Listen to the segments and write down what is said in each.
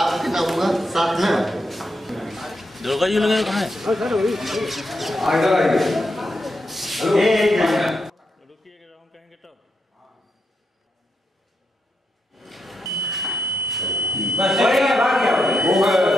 आप कितना होगा सात में दुर्गा जी लगे कहाँ है रुकिएगा हम कहेंगे तब हो।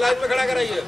लाइन में खड़ा कराइए।